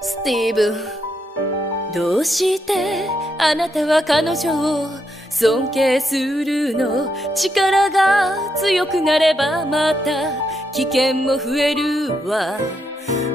スティーブ。ンどうしてあなたは彼女を尊敬するの？力が強くなればまた危険も増えるわ。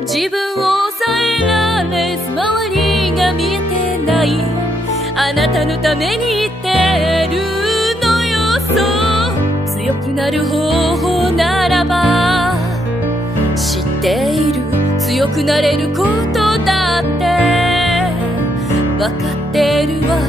自分を抑えられず周りが見えてない。あなたのために言ってるのよ。そう。強くなる方法ならば強くなれることだって。わかってるわ。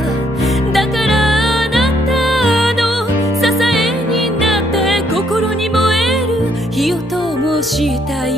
だからあなたの支えになって心に燃える火を灯したい。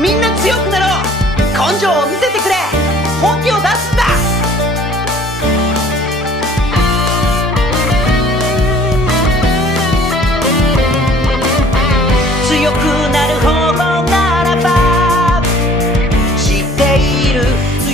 みんな強くなろう。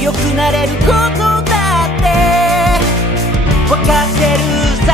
強くなれることだって。わかってるさ。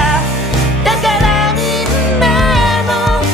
だからみんなの支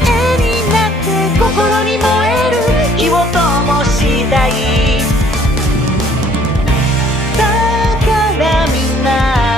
えになって心に燃える。火を灯したい。だからみんな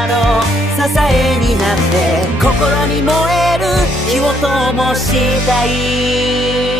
の支えになって心に燃える。火を灯したい。